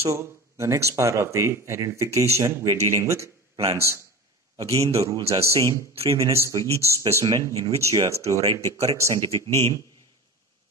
So the next part of the identification we're dealing with plants. Again the rules are same 3 minutes for each specimen in which you have to write the correct scientific name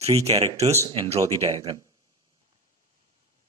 3 characters and draw the diagram.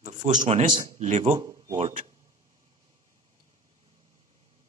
The first one is liverwort.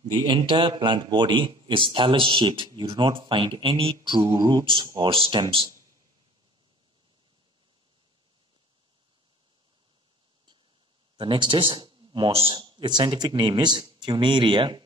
The entire plant body is thallus shaped. You do not find any true roots or stems. The next is moss. Its scientific name is Funaria.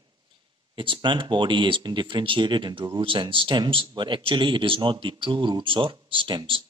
Its plant body has been differentiated into roots and stems, but actually it is not the true roots or stems.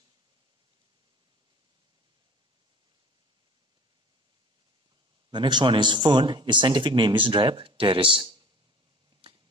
The next one is fern. Its scientific name is Dryopteris.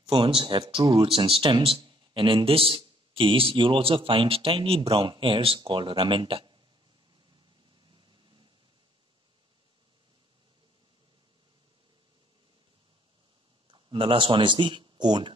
Ferns have true roots and stems, and in this case, you'll also find tiny brown hairs called ramenta. And the last one is the cone,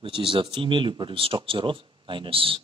which is a female reproductive structure of Pinus.